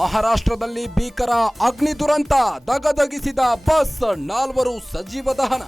ಮಹಾರಾಷ್ಟ್ರದಲ್ಲಿ ಭೀಕರ ಅಗ್ನಿ ದುರಂತ ದಗದಗಿಸಿದ ಬಸ್ ನಾಲ್ವರು ಸಜೀವ ದಹನ.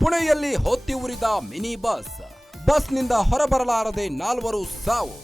ಪುಣೆಯಲ್ಲಿ ಹೊತ್ತಿ ಉರಿದ ಮಿನಿ ಬಸ್. ಬಸ್ನಿಂದ ಹೊರಬರಲಾರದೆ ನಾಲ್ವರು ಸಾವು.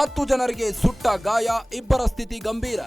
ಹತ್ತು ಜನರಿಗೆ ಸುಟ್ಟ ಗಾಯ, ಇಬ್ಬರ ಸ್ಥಿತಿ ಗಂಭೀರ.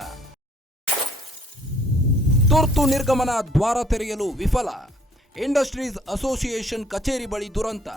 ತುರ್ತು ನಿರ್ಗಮನ ದ್ವಾರ ತೆರೆಯಲು ವಿಫಲ. ಇಂಡಸ್ಟ್ರೀಸ್ ಅಸೋಸಿಯೇಷನ್ ಕಚೇರಿ ಬಳಿ ದುರಂತ.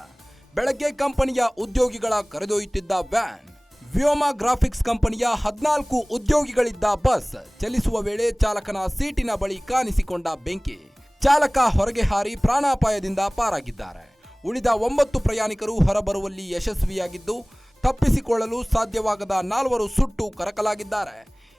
ಬೆಳಗ್ಗೆ ಕಂಪನಿಯ ಉದ್ಯೋಗಿಗಳ ಕರೆದೊಯ್ಯುತ್ತಿದ್ದ ವ್ಯಾನ್. ವ್ಯೋಮ ಗ್ರಾಫಿಕ್ಸ್ ಕಂಪನಿಯ ಹದಿನಾಲ್ಕು ಉದ್ಯೋಗಿಗಳಿದ್ದ ಬಸ್ ಚಲಿಸುವ ವೇಳೆ ಚಾಲಕನ ಸೀಟಿನ ಬಳಿ ಕಾಣಿಸಿಕೊಂಡ ಬೆಂಕಿ. ಚಾಲಕ ಹೊರಗೆ ಹಾರಿ ಪ್ರಾಣಾಪಾಯದಿಂದ ಪಾರಾಗಿದ್ದಾರೆ. ಉಳಿದ ಒಂಬತ್ತು ಪ್ರಯಾಣಿಕರು ಹೊರಬರುವಲ್ಲಿ ಯಶಸ್ವಿಯಾಗಿದ್ದು, ತಪ್ಪಿಸಿಕೊಳ್ಳಲು ಸಾಧ್ಯವಾಗದ ನಾಲ್ವರು ಸುಟ್ಟು ಕರಕಲಾಗಿದ್ದಾರೆ.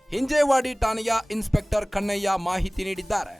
ಹಿಂಜೇವಾಡಿ ಠಾಣೆಯ ಇನ್ಸ್ಪೆಕ್ಟರ್ ಕಣ್ಣಯ್ಯ ಮಾಹಿತಿ ನೀಡಿದ್ದಾರೆ.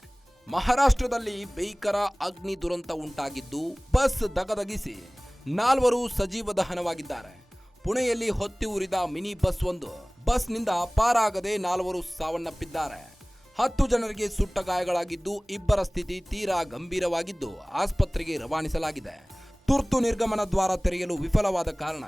ಮಹಾರಾಷ್ಟ್ರದಲ್ಲಿ ಭೀಕರ ಅಗ್ನಿ ದುರಂತ ಉಂಟಾಗಿದ್ದು, ಬಸ್ ದಗದಗಿಸಿ ನಾಲ್ವರು ಸಜೀವ ದಹನವಾಗಿದ್ದಾರೆ. ಪುಣೆಯಲ್ಲಿ ಹೊತ್ತಿ ಉರಿದ ಮಿನಿ ಬಸ್ ಒಂದು. ಬಸ್ನಿಂದ ಪಾರಾಗದೆ ನಾಲ್ವರು ಸಾವನ್ನಪ್ಪಿದ್ದಾರೆ. ಹತ್ತು ಜನರಿಗೆ ಸುಟ್ಟ ಗಾಯಗಳಾಗಿದ್ದು ಇಬ್ಬರ ಸ್ಥಿತಿ ತೀರಾ ಗಂಭೀರವಾಗಿದ್ದು ಆಸ್ಪತ್ರೆಗೆ ರವಾನಿಸಲಾಗಿದೆ. ತುರ್ತು ನಿರ್ಗಮನ ದ್ವಾರ ತೆರೆಯಲು ವಿಫಲವಾದ ಕಾರಣ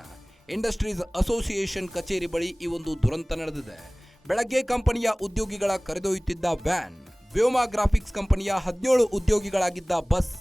ಇಂಡಸ್ಟ್ರೀಸ್ ಅಸೋಸಿಯೇಷನ್ ಕಚೇರಿ ಬಳಿ ಈ ಒಂದು ದುರಂತ ನಡೆದಿದೆ. ಬೆಳಗ್ಗೆ ಕಂಪನಿಯ ಉದ್ಯೋಗಿಗಳ ಕರೆದೊಯ್ಯುತ್ತಿದ್ದ ವ್ಯಾನ್, ವ್ಯೋಮಾ ಗ್ರಾಫಿಕ್ಸ್ ಕಂಪನಿಯ ಹದಿನೇಳು ಉದ್ಯೋಗಿಗಳಾಗಿದ್ದ ಬಸ್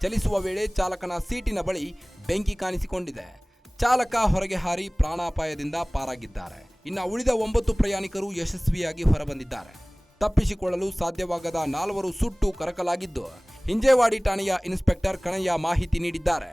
ಚಲಿಸುವ ವೇಳೆ ಚಾಲಕನ ಸೀಟಿನ ಬಳಿ ಬೆಂಕಿ ಕಾಣಿಸಿಕೊಂಡಿದೆ. ಚಾಲಕ ಹೊರಗೆ ಹಾರಿ ಪ್ರಾಣಾಪಾಯದಿಂದ ಪಾರಾಗಿದ್ದಾರೆ. ಇನ್ನು ಉಳಿದ ಒಂಬತ್ತು ಪ್ರಯಾಣಿಕರು ಯಶಸ್ವಿಯಾಗಿ ಹೊರಬಂದಿದ್ದಾರೆ. ತಪ್ಪಿಸಿಕೊಳ್ಳಲು ಸಾಧ್ಯವಾಗದ ನಾಲ್ವರು ಸುಟ್ಟು ಕರಕಲಾಗಿದ್ದು, ಹಿಂಜೇವಾಡಿ ಠಾಣೆಯ ಇನ್ಸ್ಪೆಕ್ಟರ್ ಕಣಯ್ಯ ಮಾಹಿತಿ ನೀಡಿದ್ದಾರೆ.